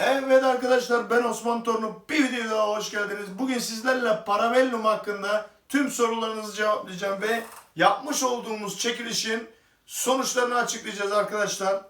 Evet arkadaşlar ben Osman Torunu bir videoya daha hoş geldiniz. Bugün sizlerle Parabellum hakkında tüm sorularınızı cevaplayacağım ve yapmış olduğumuz çekilişin sonuçlarını açıklayacağız arkadaşlar.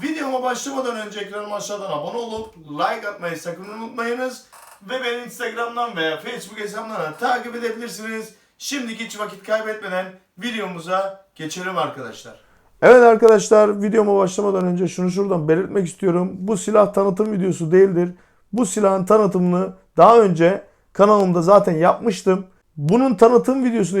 Videoma başlamadan önce ekranıma aşağıdan abone olup like atmayı sakın unutmayınız. Ve beni Instagram'dan veya Facebook hesabımdan da takip edebilirsiniz. Şimdiki hiç vakit kaybetmeden videomuza geçelim arkadaşlar. Evet arkadaşlar videoma başlamadan önce şunu şuradan belirtmek istiyorum. Bu silah tanıtım videosu değildir. Bu silahın tanıtımını daha önce kanalımda zaten yapmıştım. Bunun tanıtım videosunu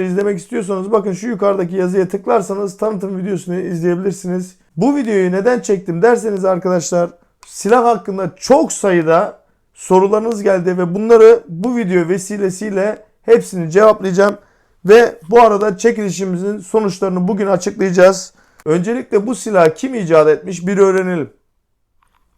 izlemek istiyorsanız bakın şu yukarıdaki yazıya tıklarsanız tanıtım videosunu izleyebilirsiniz. Bu videoyu neden çektim derseniz arkadaşlar silah hakkında çok sayıda sorularınız geldi ve bunları bu video vesilesiyle hepsini cevaplayacağım. Ve bu arada çekilişimizin sonuçlarını bugün açıklayacağız. Öncelikle bu silahı kim icat etmiş bir öğrenelim.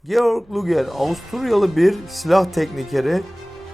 Georg Luger Avusturyalı bir silah teknikeri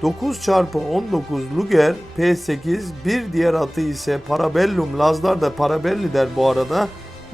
9x19 Luger P8 bir diğer adı ise Parabellum Lazlar da Parabelli der bu arada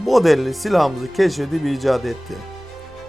modelli silahımızı keşfedip icat etti.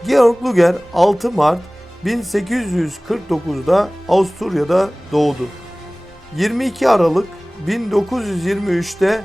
Georg Luger 6 Mart 1849'da Avusturya'da doğdu. 22 Aralık 1923'te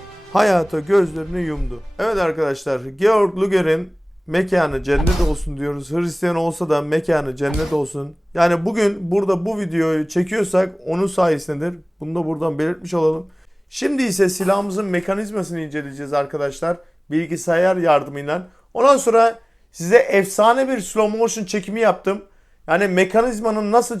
hayata gözlerini yumdu. Evet arkadaşlar Georg Luger'in mekanı cennet olsun diyoruz. Hristiyan olsa da mekanı cennet olsun. Yani bugün burada bu videoyu çekiyorsak onun sayesindedir. Bunu da buradan belirtmiş olalım. Şimdi ise silahımızın mekanizmasını inceleyeceğiz arkadaşlar. Bilgisayar yardımıyla. Ondan sonra size efsane bir slow motion çekimi yaptım. Yani mekanizmanın nasıl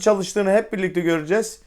çalıştığını hep birlikte göreceğiz.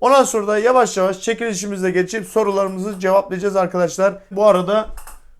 Ondan sonra da yavaş yavaş çekilişimize geçip sorularımızı cevaplayacağız arkadaşlar. Bu arada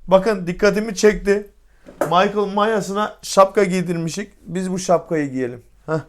bakın dikkatimi çekti. Michael Myas'ına şapka giydirmişik. Biz bu şapkayı giyelim. Heh.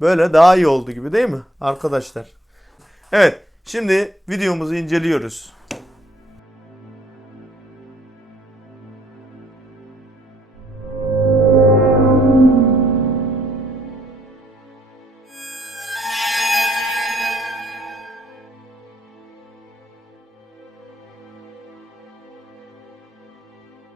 Böyle daha iyi oldu gibi değil mi arkadaşlar? Evet şimdi videomuzu inceliyoruz.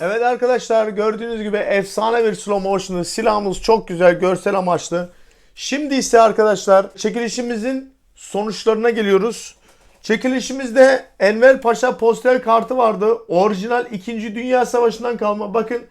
Evet arkadaşlar gördüğünüz gibi efsane bir slow motion'lı silahımız çok güzel görsel amaçlı. Şimdi ise arkadaşlar çekilişimizin sonuçlarına geliyoruz. Çekilişimizde Enver Paşa poster kartı vardı. Orijinal 2. Dünya Savaşı'ndan kalma. Bakın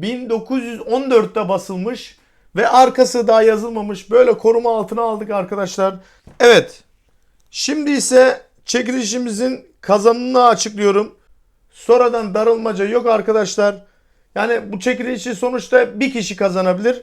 1914'te basılmış ve arkası daha yazılmamış. Böyle koruma altına aldık arkadaşlar. Evet. Şimdi ise çekilişimizin kazanını açıklıyorum. Sonradan darılmaca yok arkadaşlar. Yani bu çekilişi sonuçta bir kişi kazanabilir.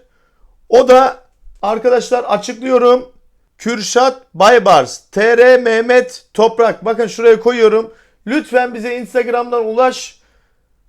O da arkadaşlar açıklıyorum. Kürşat Baybars, TR Mehmet Toprak. Bakın şuraya koyuyorum. Lütfen bize Instagram'dan ulaş.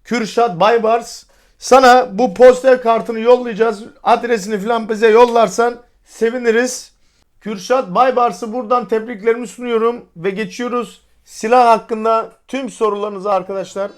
Kürşat Baybars. Sana bu poster kartını yollayacağız. Adresini falan bize yollarsan seviniriz. Kürşat Baybars'ı buradan tebriklerimi sunuyorum ve geçiyoruz silah hakkında tüm sorularınızı arkadaşlar.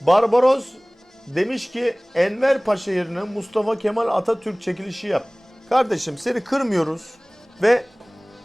Barbaros demiş ki Enver Paşa yerine Mustafa Kemal Atatürk çekilişi yap. Kardeşim seni kırmıyoruz ve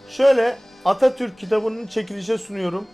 şöyle Atatürk kitabının çekilişe sunuyorum.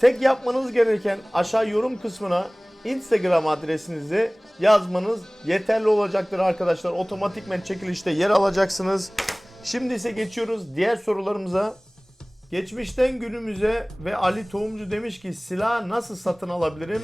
Tek yapmanız gereken aşağı yorum kısmına Instagram adresinizi yazmanız yeterli olacaktır arkadaşlar. Otomatikmen çekilişte yer alacaksınız. Şimdi ise geçiyoruz diğer sorularımıza. Geçmişten günümüze ve Ali Tohumcu demiş ki silah nasıl satın alabilirim?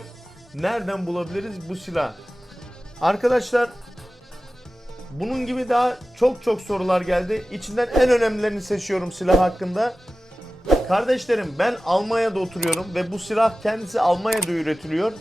Nereden bulabiliriz bu silah? Arkadaşlar bunun gibi daha çok çok sorular geldi. İçinden en önemlilerini seçiyorum silah hakkında. Kardeşlerim ben Almanya'da oturuyorum ve bu silah kendisi Almanya'da üretiliyor.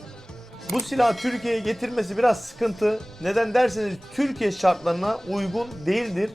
Bu silah Türkiye'ye getirmesi biraz sıkıntı. Neden derseniz Türkiye şartlarına uygun değildir.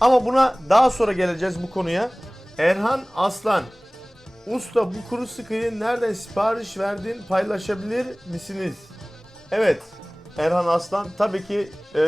Ama buna daha sonra geleceğiz bu konuya. Erhan Aslan Usta bu kuru sıkıyı nereden sipariş verdin paylaşabilir misiniz? Evet Erhan Aslan tabii ki e,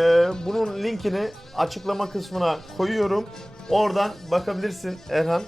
bunun linkini açıklama kısmına koyuyorum. Oradan bakabilirsin Erhan.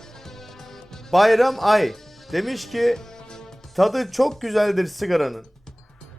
Bayram Ay demiş ki tadı çok güzeldir sigaranın.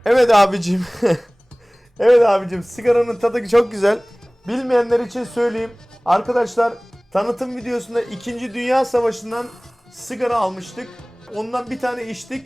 Evet abicim. evet abicim sigaranın tadı çok güzel. Bilmeyenler için söyleyeyim. Arkadaşlar tanıtım videosunda 2. Dünya Savaşı'ndan sigara almıştık. Ondan bir tane içtik.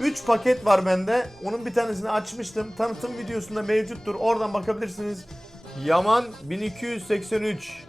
3 paket var bende. Onun bir tanesini açmıştım. Tanıtım videosunda mevcuttur. Oradan bakabilirsiniz. Yaman 1283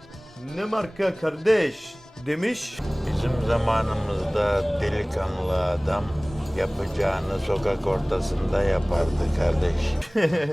ne marka kardeş demiş. Bizim zamanımızda delikanlı adam yapacağını sokak ortasında yapardı kardeş.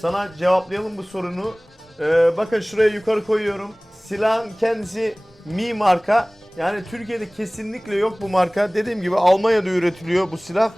Sana cevaplayalım bu sorunu. Ee, bakın şuraya yukarı koyuyorum. Silahın kendisi Mi marka. Yani Türkiye'de kesinlikle yok bu marka. Dediğim gibi Almanya'da üretiliyor bu silah.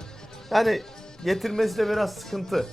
Yani getirmesi de biraz sıkıntı.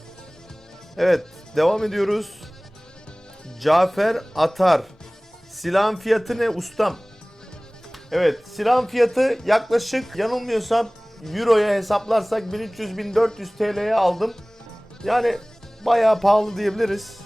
Evet devam ediyoruz. Cafer Atar. Silahın fiyatı ne ustam? Evet silahın fiyatı yaklaşık yanılmıyorsam Euro'ya hesaplarsak 1300-1400 TL'ye aldım. Yani bayağı pahalı diyebiliriz.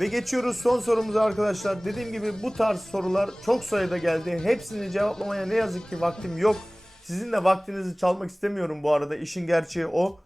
Ve geçiyoruz son sorumuza arkadaşlar. Dediğim gibi bu tarz sorular çok sayıda geldi. Hepsini cevaplamaya ne yazık ki vaktim yok. Sizin de vaktinizi çalmak istemiyorum bu arada. İşin gerçeği o.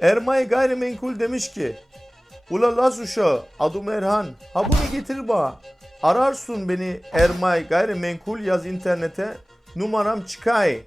Ermay Gayrimenkul demiş ki Ula Laz uşağı adım Erhan. Ha bunu getir bana. Ararsın beni Ermay Gayrimenkul yaz internete. Numaram çıkay.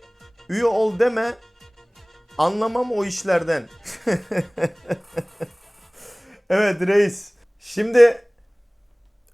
Üye ol deme. Anlamam o işlerden. evet reis. Şimdi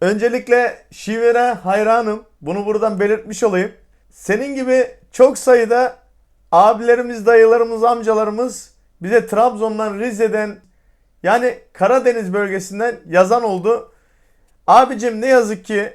öncelikle şivene hayranım. Bunu buradan belirtmiş olayım. Senin gibi çok sayıda abilerimiz, dayılarımız, amcalarımız bize Trabzon'dan, Rize'den yani Karadeniz bölgesinden yazan oldu. Abicim ne yazık ki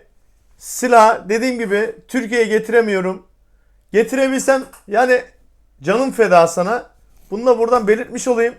silah dediğim gibi Türkiye'ye getiremiyorum. Getirebilsem yani canım feda sana. Bunu da buradan belirtmiş olayım.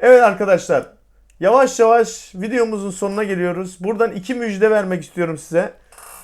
Evet arkadaşlar yavaş yavaş videomuzun sonuna geliyoruz. Buradan iki müjde vermek istiyorum size.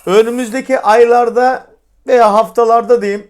Önümüzdeki aylarda veya haftalarda diyeyim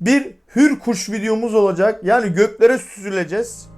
bir hür kuş videomuz olacak. Yani göklere süzüleceğiz.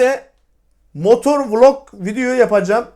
De motor vlog video yapacağım.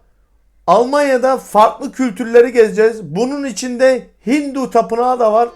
Almanya'da farklı kültürleri gezeceğiz. Bunun içinde Hindu tapınağı da var.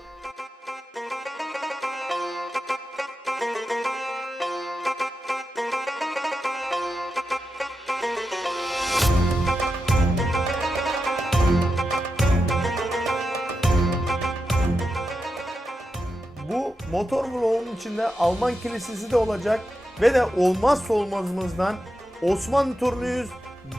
Bu motor vlogun içinde Alman kilisesi de olacak ve de olmazsa olmazımızdan Osmanlı torunuyuz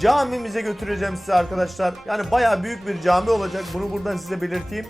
camimize götüreceğim size arkadaşlar. Yani bayağı büyük bir cami olacak. Bunu buradan size belirteyim.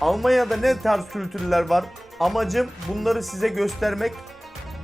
Almanya'da ne tarz kültürler var? Amacım bunları size göstermek.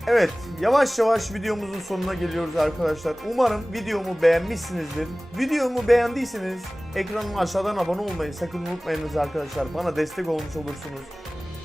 Evet, yavaş yavaş videomuzun sonuna geliyoruz arkadaşlar. Umarım videomu beğenmişsinizdir. Videomu beğendiyseniz ekranın aşağıdan abone olmayı sakın unutmayınız arkadaşlar. Bana destek olmuş olursunuz.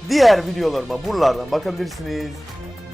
Diğer videolarıma buralardan bakabilirsiniz.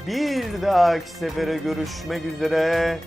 Bir dahaki sefere görüşmek üzere.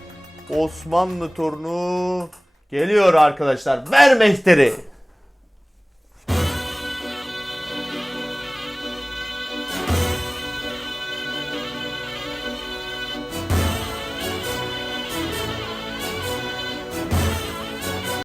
Osmanlı torunu geliyor arkadaşlar. Ver mehteri.